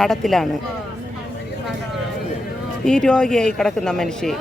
കടത്തിലാണ്. ഈ രോഗിയായി കിടക്കുന്ന മനുഷ്യ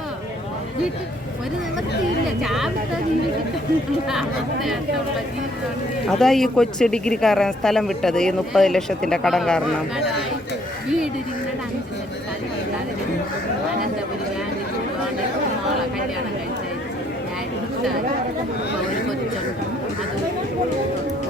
അതാ ഈ കൊച്ചു ഡിഗ്രിക്കാരൻ സ്ഥലം വിട്ടത്. ഈ മുപ്പത് ലക്ഷത്തിന്റെ കടം കാരണം.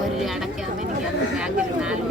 ഒരു അടയ്ക്കാൻ എനിക്ക് ബാങ്കിൽ നാല്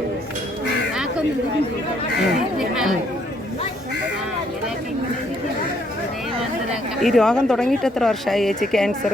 ഈ രോഗം തുടങ്ങിയിട്ട് എത്ര വർഷമായി ചേച്ചി? ക്യാൻസർ?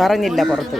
പറഞ്ഞില്ല പുറത്ത്.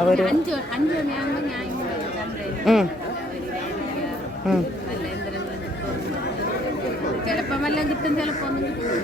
അവർ? അഞ്ച് അഞ്ച് ഞാൻ ഒന്നും കിട്ടും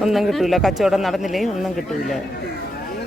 ഒന്നും കിട്ടൂല കച്ചവടം നടന്നില്ലേ ഒന്നും കിട്ടൂല.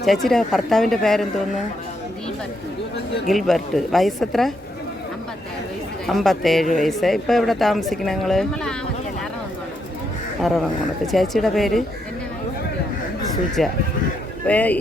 ചേച്ചിയുടെ ഭർത്താവിന്റെ പേരെന്തോന്ന്? ഗിൽബർട്ട്. വയസ്സെത്ര? അമ്പത്തേഴ് വയസ്സ്. ഇപ്പൊ എവിടെ താമസിക്കണേ ആമത്തിയല്ല അറവങ്ങോണത്ത് ചേച്ചിയുടെ പേര്? സുജ.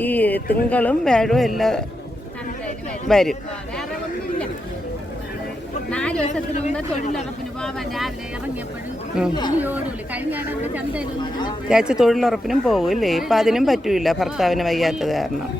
ഈ തിങ്കളും വേഴവും എല്ലാം വരും. തൊഴിലുറപ്പിന് പോവാൻ രാവിലെ ഇറങ്ങിയപ്പോഴും ഇരുന്നപ്പോൾ ചേച്ചി തൊഴിലുറപ്പിനും പോകും ഇല്ലേ? ഇപ്പൊ അതിനും പറ്റൂല ഭർത്താവിന് വയ്യാത്തത് കാരണം.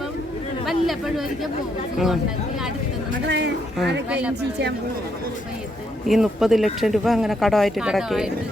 ഈ മുപ്പത് ലക്ഷം രൂപ അങ്ങനെ കടമായിട്ട് കിടക്കുകയാണ്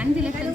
അഞ്ച് ലക്ഷം.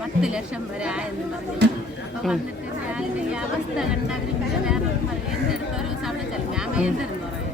പത്ത് ലക്ഷം വരെ ആയെന്നും പറഞ്ഞു. അപ്പൊ വന്നിട്ട് ഞാനിന്റെ ഈ അവസ്ഥ കണ്ട അവർ പിന്നെ വേറെ പറയും എന്റെ അടുത്ത് ഒരു ദിവസം അവിടെ ചെല്ലും ഞാൻ എന്തെന്ന് പറയാം.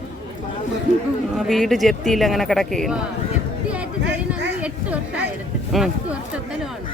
ആ, വീട് ജപ്തിയിൽ അങ്ങനെ കിടക്കുകയാണ്. വൃത്തിയായിട്ട് ചെയ്യണമെങ്കിൽ എട്ട് വർഷമായി എടുത്തിട്ട് പത്ത് വർഷത്തിലുമാണ്.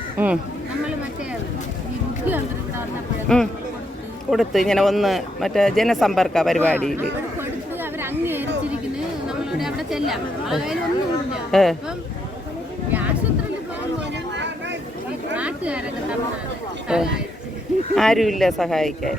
നമ്മൾ മറ്റേ ഈ വന്നപ്പോഴേ. കൊടുത്ത്. ഇങ്ങനെ ഒന്ന് മറ്റേ ജനസമ്പർക്ക പരിപാടിയിൽ. കൊടുത്ത് അവർ അംഗീകരിച്ചിരിക്കുന്നത് നമ്മളോട് അവിടെ ചെല്ലാം. നമ്മളെ. അപ്പം ഈ ആശുപത്രിയിൽ പോകുമ്പോൾ നാട്ടുകാരൊക്കെ തന്നാണ് സഹായിച്ച് ആരുമില്ല സഹായിക്കാൻ.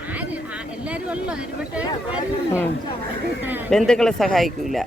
ബന്ധുക്കളെ സഹായിക്കൂല.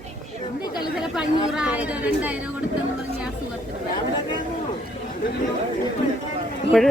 ഇപ്പോഴ്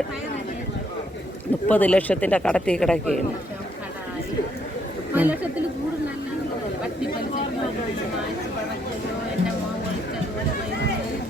മുപ്പത് ലക്ഷത്തിന്റെ കടത്തി കിടക്കുകയാണ്.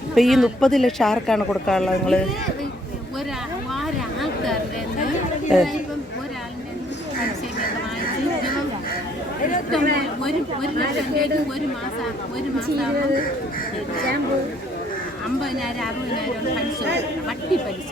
ഇപ്പൊ ഈ മുപ്പത് ലക്ഷം ആർക്കാണ് കൊടുക്കാനുള്ളത് നിങ്ങൾ? ഒരാ മാസം ഒരു മാസം അമ്പതിനായിരം അറുപതിനായിരം പലിശ വട്ടി പലിശ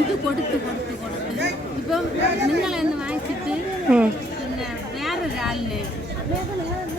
ഇത് കൊടുത്ത് കൊടുത്ത് കൊടുത്ത്. ഇപ്പം നിങ്ങളെന്ന് വാങ്ങിച്ചിട്ട് പിന്നെ വേറൊരാളിന്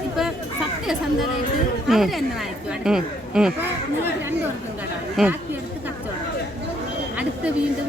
ഇപ്പൊ സത്യസന്ധതയിട്ട് അവരെന്നെ വാങ്ങിക്കും അടുത്ത്. അപ്പൊ നിങ്ങൾക്ക് രണ്ടുപേർക്കും കട ബാക്കിയെടുത്ത് കച്ചവടം. അടുത്ത് വീണ്ടും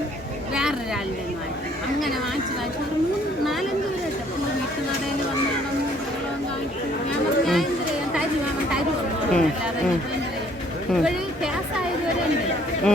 വേറൊരാളുടെ വാങ്ങിക്കും അങ്ങനെ വാങ്ങിച്ച് വാങ്ങിച്ച് ഒരു മൂന്ന് നാലഞ്ച് പേരൊക്കെ വീട്ടു കടയിൽ വന്ന് കിടന്ന് വെള്ളം കാണിച്ചു ഞാൻ പറഞ്ഞു ഞാൻ എന്ത് ചെയ്യാം? തരുവാൻ തരുമല്ലോ അല്ലാതെ ഉണ്ട്.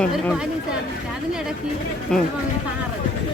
ഒരു പോലീസുകാരൻ അതിനിടയ്ക്ക് കാറെടുത്ത്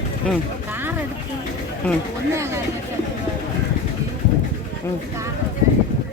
കാറെടുത്ത് ഒന്നേ കാര്യം ലക്ഷം രൂപ കാറ്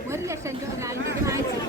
ഒരു ലക്ഷം രൂപ വാങ്ങിച്ചു.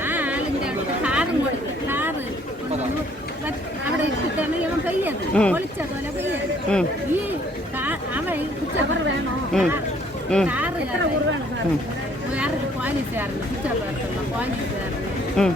ആ ആളിന്റെ അടുത്ത് കാറും കൊടുത്ത്. കാറ് അവിടെ ഇട്ടിട്ടാണ് ഇവൻ പെയ്യത് പൊളിച്ചതുപോലെ പെയ്യത് ഈ കാ- അവൻ കുച്ചപ്പർ വേണോ? കാറ്. എത്ര വേണം വേറൊരു പോലീസുകാരന് കുച്ചപ്പുറത്തുള്ള പോലീസുകാരന്. ഉം.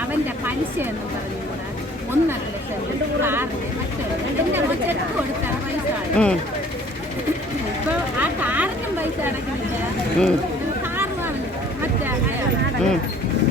അവന്റെ പലിശ എന്ന് പറഞ്ഞുകൂടെ ഒന്നര ലക്ഷം രൂപ. കാറിന് മറ്റേ എന്റെ മോൻ ചെക്ക് കൊടുത്താണ് പൈസ. ആയത്. ഉം. ഇപ്പൊ ആ കാറിനും പൈസ അടയ്ക്കുന്നില്ല കാറ് വാങ്ങുന്നു മറ്റേ അയാൾ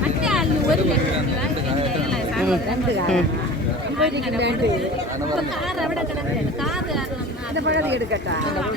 മറ്റേ ആളിന് ഒരു ലക്ഷം രൂപ. എന്റെ ഇളയ സഹോദരൻ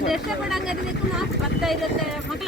രക്ഷപ്പെടാൻ കരുതി നിൽക്കുന്ന പത്തായിരത്തേഴ് മക്കൾ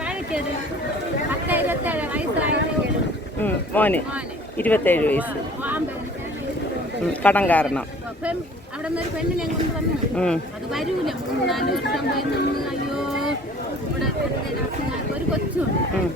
വാഴക്കേട് പത്തായിരത്തേഴ്. മോന് ഇരുപത്തേഴ് വയസ്സ്. കടം കാരണം അവിടെ നിന്ന് ഒരു പെണ്ണിനെ കൊണ്ട് വന്നു അത് വരൂല മൂന്ന് നാല് വർഷം പോയി നിന്ന് അയ്യോ ഇവിടെ കൊണ്ടുവരാൻ അസുഖം. ഒരു കൊച്ചുണ്ട് ഉം.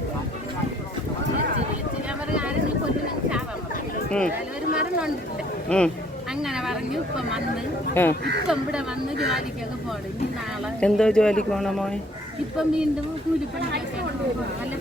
വിളിച്ച് വിളിച്ച് ഞാൻ പറയും ആരെങ്കിലും കൊല്ലുന്നെങ്കിൽ ചാവാൻ പറഞ്ഞു ഉം. ഒരു മരണമുണ്ട് ഉം. അങ്ങനെ പറഞ്ഞു ഇറങ്ങി ഇപ്പം വന്ന്. ആ ഇപ്പം ഇവിടെ വന്ന് ജോലിക്കൊക്കെ പോകണം ഇനി നാളെ എന്തോ ജോലിക്ക് പോകണം മോനെ? ഇപ്പം വീണ്ടും നല്ല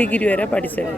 ഡിഗ്രി വരെ പഠിച്ചത്.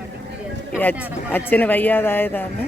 അച്ഛന് വയ്യാതായതാണ്.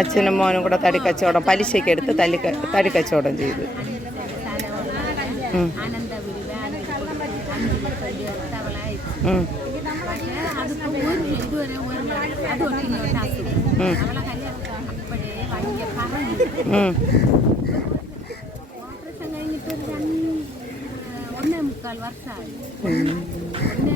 അച്ഛനും മോനും കൂടെ തടിക്കച്ചവടം പലിശയ്ക്ക് എടുത്ത് തല്ലി തടിക്കച്ചവടം ചെയ്തു. ഉം. ആനന്ദപുരി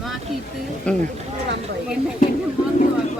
നോക്കിയിട്ട്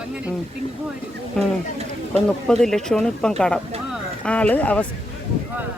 അങ്ങനെ പോരും. ഇപ്പം മുപ്പത് ലക്ഷമാണ് ഇപ്പം കടം. ആൾ അവസ്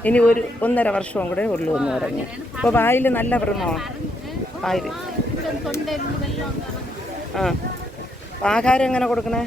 ഇനി ഒരു ഒന്നര വർഷവും കൂടെ ഉള്ളൂ എന്ന് പറഞ്ഞു. അപ്പോൾ വായിൽ നല്ല വ്രണോ വായിൽ. ആ. ആഹാരം എങ്ങനെ കൊടുക്കണേ?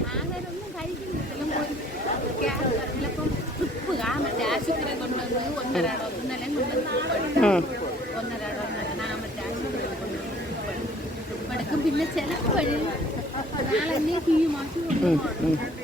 പിന്നെ കഴിക്കുന്നില്ല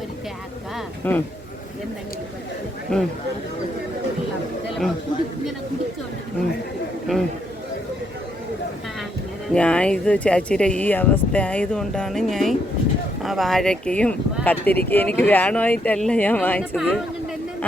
ഒരു ചാക്ക എന്തെങ്കിലും ഞാൻ ഇത് ചേച്ചിയുടെ ഈ അവസ്ഥ ആയതുകൊണ്ടാണ് ഞാൻ ആ വാഴയ്ക്കയും കത്തിരിക്കയും എനിക്ക് വേണമായിട്ടല്ല ഞാൻ വാങ്ങിച്ചത്.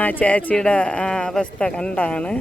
ആ ചേച്ചിയുടെ ആ അവസ്ഥ കണ്ടാണ്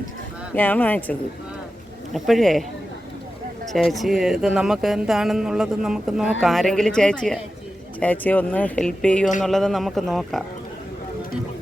ഞാൻ വാങ്ങിച്ചത്. അപ്പോഴേ ചേച്ചി ഇത് നമുക്ക് എന്താണെന്നുള്ളത് നമുക്ക് നോക്കാം. ആരെങ്കിലും ചേച്ചി ചേച്ചിയെ ഒന്ന് ഹെൽപ്പ് ചെയ്യുമോ എന്നുള്ളത് നമുക്ക് നോക്കാം.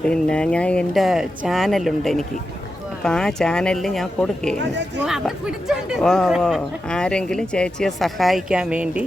പിന്നെ ഞാൻ എന്റെ ചാനലുണ്ട് എനിക്ക്. അപ്പം ആ ചാനലിൽ ഞാൻ കൊടുക്കുകയാണ്. ഓ ഓ ഓ ആരെങ്കിലും ചേച്ചിയെ സഹായിക്കാൻ വേണ്ടി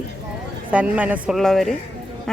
സന്മനസ്സുള്ളവർ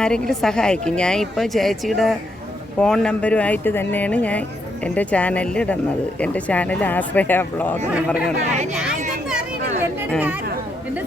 ആരെങ്കിലും സഹായിക്കും. ഞാൻ ഇപ്പോൾ ചേച്ചിയുടെ ഫോൺ നമ്പരുമായിട്ട് തന്നെയാണ് ഞാൻ എന്റെ ചാനലിൽ ഇടുന്നത്. എന്റെ ചാനൽ ആശ്രയ ബ്ലോഗ് എന്ന് പറഞ്ഞുകൊണ്ട്.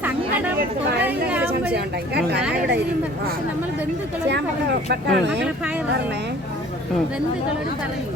സങ്കടം നമ്മൾ. ബന്ധുക്കളോട് പറയും.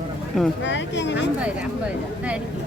അമ്പത് അമ്പത് ഇതായിരിക്കും.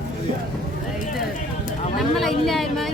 ഇത്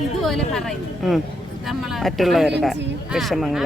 ഇതുപോലെ പറയും. നമ്മളെ മറ്റുള്ളവരുടെ വിഷമങ്ങൾ.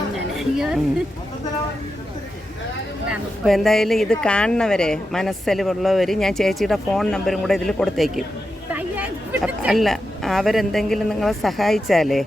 അങ്ങനെ. അപ്പോൾ എന്തായാലും ഇത് കാണുന്നവരെ മനസ്സലിവുള്ളവർ ഞാൻ ചേച്ചിയുടെ ഫോൺ നമ്പറും കൂടെ ഇതിൽ കൊടുത്തേക്കും. അല്ല അവരെന്തെങ്കിലും നിങ്ങളെ സഹായിച്ചാലേ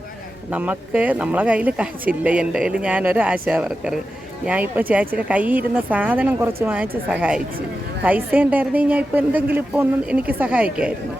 നമുക്ക് നമ്മളെ കയ്യിൽ കാശില്ല. എന്റെ കയ്യിൽ ഞാനൊരു ആശാ വർക്കർ ഞാൻ ഇപ്പോൾ ചേച്ചിയുടെ കയ്യിൽ ഇരുന്ന സാധനം കുറച്ച് വാങ്ങിച്ച് സഹായിച്ച്. പൈസ ഉണ്ടായിരുന്നെങ്കിൽ ഞാൻ ഇപ്പോൾ എന്തെങ്കിലും ഇപ്പോൾ ഒന്നും എനിക്ക് സഹായിക്കായിരുന്നു.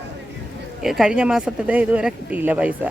കഴിഞ്ഞ മാസത്തെ ഇതുവരെ കിട്ടിയില്ല പൈസ.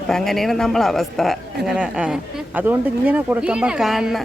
അപ്പം അങ്ങനെയാണ് നമ്മളെ അവസ്ഥ അങ്ങനെ ആ. അതുകൊണ്ട് ഇങ്ങനെ കൊടുക്കുമ്പോൾ കാണുന്ന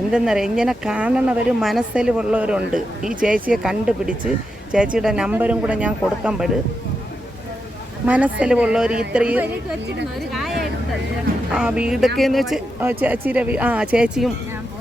എന്തെന്നറിയാം? ഇങ്ങനെ കാണണവർ മനസ്സിലുള്ളവരുണ്ട്. ഈ ചേച്ചിയെ കണ്ടുപിടിച്ച് ചേച്ചിയുടെ നമ്പരും കൂടെ ഞാൻ കൊടുക്കുമ്പോൾ മനസ്സിലുള്ളവർ ഇത്രയും ആ വീടൊക്കെ എന്ന് വെച്ച് ആ ചേച്ചിയുടെ ആ ചേച്ചിയും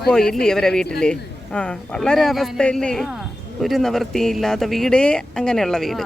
പോയില്ലേ ഇവരെ വീട്ടിൽ ആ വളരെ അവസ്ഥയില്ലേ ഒരു നിവൃത്തിയില്ലാത്ത വീടേ അങ്ങനെയുള്ള വീട്.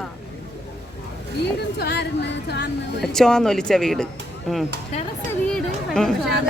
ചോന്നൊലിച്ച വീട്.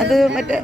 അത് മറ്റേ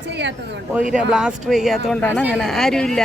ഒയിര ബ്ലാസ്റ്റർ ചെയ്യാത്തതുകൊണ്ടാണ് അങ്ങനെ ആരുമില്ല.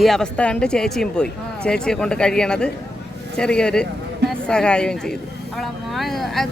ഈ അവസ്ഥ കണ്ട് ചേച്ചിയും പോയി. ചേച്ചിയെ കൊണ്ട് കഴിയണത് ചെറിയൊരു സഹായവും ചെയ്തു.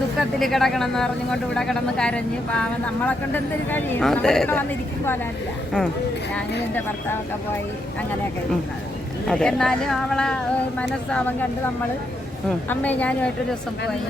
ദുഃഖത്തിൽ കിടക്കണം എന്ന് പറഞ്ഞുകൊണ്ട് ഇവിടെ കിടന്ന് കരഞ്ഞ് പാവം നമ്മളെ കൊണ്ട് എന്തൊരു കഴിയും? നമ്മളിവിടെ വന്നിരിക്കും പോലല്ല ആ. ഞാനും എന്റെ ഭർത്താവൊക്കെ പോയി അങ്ങനെയൊക്കെ. എന്നാലും അവളെ മനസ്സാവം കണ്ട് നമ്മൾ. അമ്മയും ഞാനുമായിട്ടൊരു ദിവസം പോയി.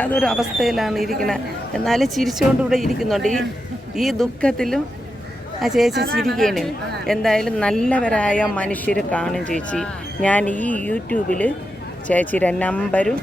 അതൊരു അവസ്ഥയിലാണ് ഇരിക്കുന്നത് എന്നാലും ചിരിച്ചുകൊണ്ട് ഇവിടെ ഇരിക്കുന്നുണ്ട്. ഈ ഈ ദുഃഖത്തിലും ആ ചേച്ചി ചിരിക്കേനും എന്തായാലും നല്ലവരായ മനുഷ്യർ കാണും ചേച്ചി. ഞാൻ ഈ യൂട്യൂബിൽ ചേച്ചിയുടെ നമ്പരും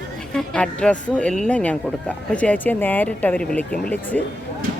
അഡ്രസ്സും എല്ലാം ഞാൻ കൊടുക്കാം. അപ്പോൾ ചേച്ചിയെ നേരിട്ട് അവർ വിളിക്കും. വിളിച്ച്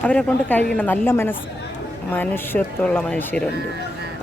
അവരെ കൊണ്ട് കഴിയണം നല്ല മനസ് മനുഷ്യത്വമുള്ള മനുഷ്യരുണ്ട്.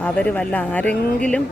അവർ വല്ല ആരെങ്കിലും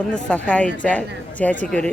ഒന്ന് സഹായിച്ചാൽ ചേച്ചിക്കൊരു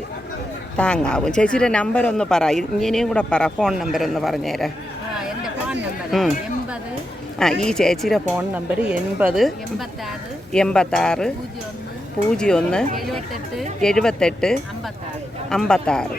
താങ്ങാവും. ചേച്ചിയുടെ നമ്പർ ഒന്ന് പറ. ഇങ്ങനെയും കൂടെ പറ. ഫോൺ നമ്പർ ഒന്ന് പറഞ്ഞുതരാം ആ ഈ ചേച്ചിയുടെ ഫോൺ നമ്പർ എൺപത് എൺപത്താറ് പൂജ്യം ഒന്ന് എഴുപത്തെട്ട് അമ്പത്താറ്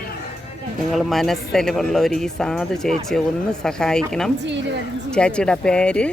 നിങ്ങൾ മനസ്സിലുള്ളവർ ഈ സാധു ചേച്ചിയെ ഒന്ന് സഹായിക്കണം. ചേച്ചിയുടെ പേര്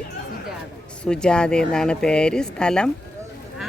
സുജാത എന്നാണ് പേര്. സ്ഥലം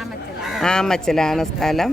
ആമച്ചല. ആമച്ചലാണ് സ്ഥലം.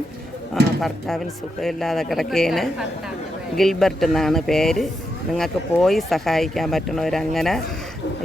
ഭർത്താവിന് സുഖമില്ലാതെ കിടക്കേന് ഗിൽബർട്ട് എന്നാണ് പേര്. നിങ്ങൾക്ക് പോയി സഹായിക്കാൻ പറ്റണവരങ്ങനെ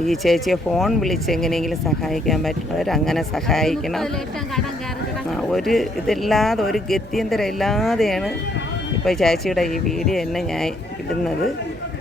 ഈ ചേച്ചിയെ ഫോൺ വിളിച്ച് എങ്ങനെയെങ്കിലും സഹായിക്കാൻ പറ്റുന്നവർ അങ്ങനെ സഹായിക്കണം. ഒരു ഇതില്ലാതെ ഒരു ഗത്യന്തരം ഇല്ലാതെയാണ് ഇപ്പോൾ ചേച്ചിയുടെ ഈ വീഡിയോ തന്നെ ഞാൻ ഇടുന്നത്.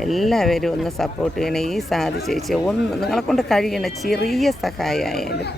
എല്ലാവരും ഒന്ന് സപ്പോർട്ട് ചെയ്യണം. ഈ സാധു ചേച്ചി ഒന്ന് നിങ്ങളെ കൊണ്ട് കഴിയണ ചെറിയ സഹായമായാലും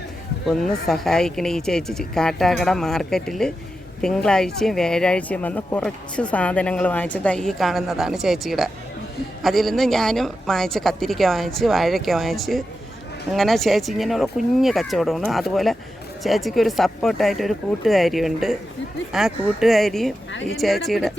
ഒന്ന് സഹായിക്കണം. ഈ ചേച്ചി കാട്ടാക്കട മാർക്കറ്റിൽ തിങ്കളാഴ്ചയും വ്യാഴാഴ്ചയും വന്ന് കുറച്ച് സാധനങ്ങൾ വാങ്ങിച്ചത് ഈ കാണുന്നതാണ് ചേച്ചിയുടെ. അതിൽ നിന്ന് ഞാനും വാങ്ങിച്ച് കത്തിരിക്ക വാങ്ങിച്ച് വാഴയ്ക്ക വാങ്ങിച്ച് അങ്ങനെ ചേച്ചി ഇങ്ങനെയുള്ള കുഞ്ഞ് കച്ചവടമാണ്. അതുപോലെ ചേച്ചിക്ക് ഒരു സപ്പോർട്ടായിട്ട് ഒരു കൂട്ടുകാരിയുണ്ട്. ആ കൂട്ടുകാരിയും ഈ ചേച്ചിയുടെ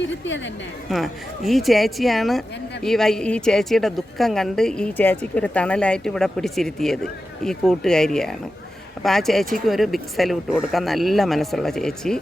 ആ ഈ ചേച്ചിയാണ് ഈ വൈ- ഈ ചേച്ചിയുടെ ദുഃഖം കണ്ട് ഈ ചേച്ചിക്ക് ഒരു തണലായിട്ട് ഇവിടെ പിടിച്ചിരുത്തിയത്. ഈ കൂട്ടുകാരിയാണ്. അപ്പോൾ ആ ചേച്ചിക്ക് ഒരു ബിഗ് സല്യൂട്ട് കൊടുക്കാൻ നല്ല മനസ്സുള്ള ചേച്ചി.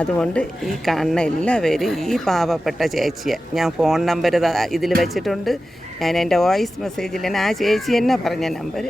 അതുകൊണ്ട് ഈ കാണുന്ന എല്ലാവരും ഈ പാവപ്പെട്ട ചേച്ചിയെ. ഞാൻ ഫോൺ നമ്പർ ഇതിൽ വെച്ചിട്ടുണ്ട്. ഞാൻ എന്റെ വോയിസ് മെസ്സേജിൽ തന്നെ ആ ചേച്ചി തന്നെ പറഞ്ഞ നമ്പർ.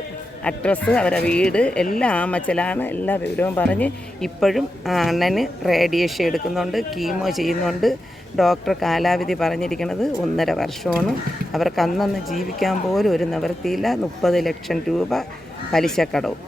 അഡ്രസ്സ് അവരുടെ വീട് എല്ലാം ആമച്ചലാണ് എല്ലാ വിവരവും പറഞ്ഞ് ഇപ്പോഴും ആ അണ്ണന് റേഡിയേഷൻ എടുക്കുന്നുണ്ട് കീമോ ചെയ്യുന്നുണ്ട്. ഡോക്ടർ കാലാവധി പറഞ്ഞിരിക്കുന്നത് ഒന്നര വർഷമാണ്. അവർക്ക് അന്നന്ന് ജീവിക്കാൻ പോലും ഒരു നിവൃത്തിയില്ല. മുപ്പത് ലക്ഷം രൂപ പലിശക്കടവും.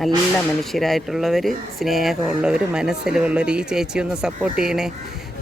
നല്ല മനുഷ്യരായിട്ടുള്ളവർ സ്നേഹമുള്ളവർ മനസ്സിലുള്ളവർ ഈ ചേച്ചി ഒന്ന് സപ്പോർട്ട് ചെയ്യണേ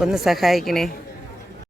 ഒന്ന് സഹായിക്കണേ.